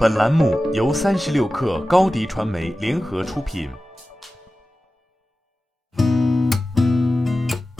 本栏目由三十六氪高低传媒联合出品。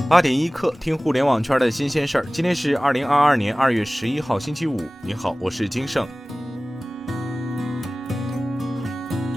八点一刻，听互联网圈的新鲜事儿。今天是二零二二年二月十一号，星期五。你好，我是金盛。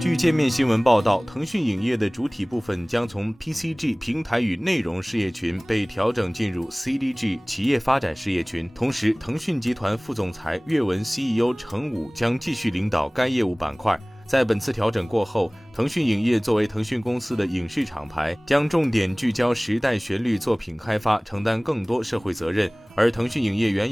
据界面新闻报道，腾讯影业的主体部分将从 PCG 平台与内容事业群被调整进入 CDG 企业发展事业群。同时，腾讯集团副总裁阅文 CEO 程武将继续领导该业务板块。在本次调整过后，腾讯影业作为腾讯公司的影视厂牌，将重点聚焦时代旋律作品开发，承担更多社会责任；而腾讯影业原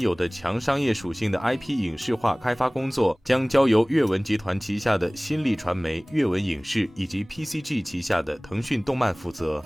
有的强商业属性的 IP 影视化开发工作，将交由阅文集团旗下的新力传媒、阅文影视以及 PCG 旗下的腾讯动漫负责。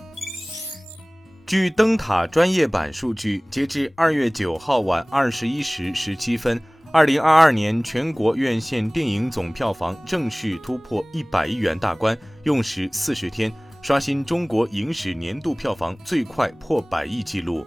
据灯塔专业版数据，截至二月九号晚二十一时十七分。二零二二年全国院线电影总票房正式突破一百亿元大关，用时四十天，刷新中国影史年度票房最快破百亿纪录。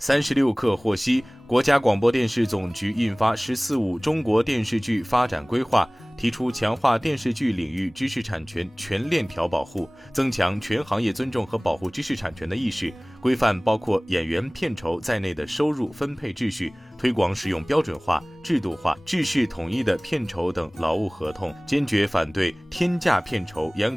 三十六氪获悉，国家广播电视总局印发《“十四五”中国电视剧发展规划》，提出强化电视剧领域知识产权全链条保护，增强全行业尊重和保护知识产权的意识，规范包括演员片酬在内的收入分配秩序。推广使用标准化、制度化、制式统一的片酬等劳务合同，坚决反对天价片酬，严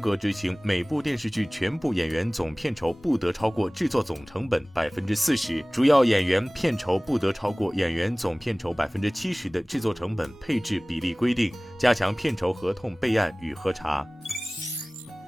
格执行每部电视剧全部演员总片酬不得超过制作总成本百分之四十，主要演员片酬不得超过演员总片酬百分之七十的制作成本配置比例规定，加强片酬合同备案与核查。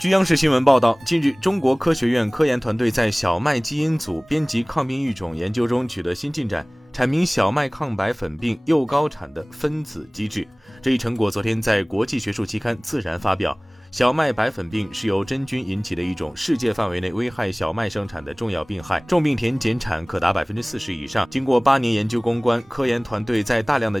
据央视新闻报道，近日，中国科学院科研团队在小麦基因组编辑抗病育种研究中取得新进展。阐明小麦抗白粉病又高产的分子机制，这一成果昨天在国际学术期刊《自然》发表。小麦白粉病是由真菌引起的一种世界范围内危害小麦生产的重要病害，重病田减产可达百分之四十以上。经过八年研究攻关，科研团队在大量的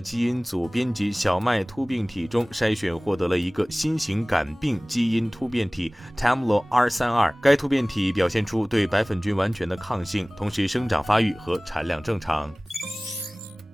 基因组编辑小麦突变体中筛选，获得了一个新型杆病基因突变体 Tamlo R 三二。该突变体表现出对白粉菌完全的抗性，同时生长发育和产量正常。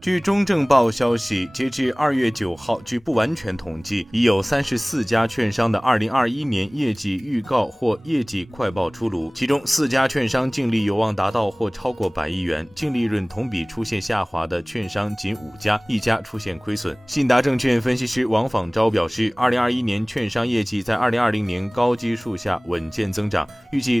据中证报消息，截至二月九号，据不完全统计，已有三十四家券商的二零二一年业绩预告或业绩快报出炉，其中四家券商净利有望达到或超过百亿元，净利润同比出现下滑的券商仅五家，一家出现亏损。信达证券分析师王仿昭表示，二零二一年券商业绩在二零二零年高基数下稳健增长，预计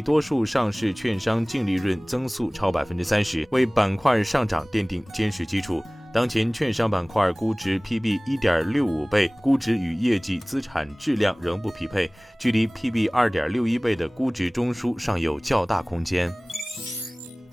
多数上市券商净利润增速超百分之三十，为板块上涨奠定坚实基础。当前券商板块估值 PB 一点六五倍，估值与业绩资产质量仍不匹配，距离 PB 二点六一倍的估值中枢尚有较大空间。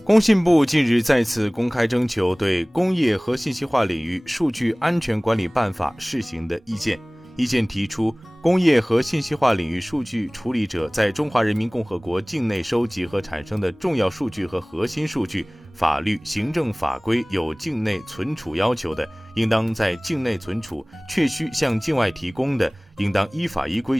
工信部近日再次公开征求对《工业和信息化领域数据安全管理办法》试行的意见。意见提出，工业和信息化领域数据处理者在中华人民共和国境内收集和产生的重要数据和核心数据，法律、行政法规有境内存储要求的，应当在境内存储；确需向境外提供的，应当依法依规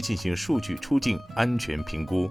进行数据出境安全评估。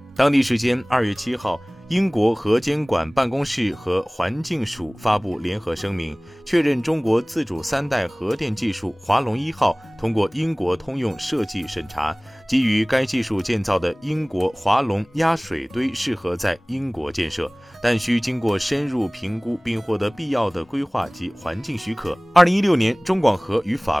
当地时间二月七号。英国核监管办公室和环境署发布联合声明，确认中国自主三代核电技术华龙一号通过英国通用设计审查。基于该技术建造的英国华龙压水堆适合在英国建设，但需经过深入评估并获得必要的规划及环境许可。二零一六年，中广核与法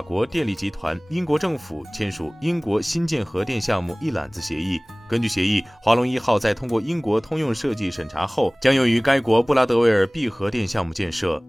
国电力集团、英国政府签署英国新建核电项目一揽子协议。根据协议，华龙一号在通过英国通用设计审查后，将用于该国布拉德维尔闭核电项目建设。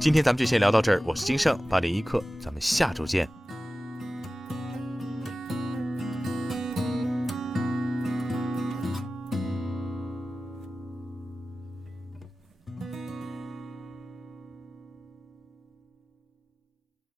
今天咱们就先聊到这儿，我是金盛八点一刻，咱们下周见。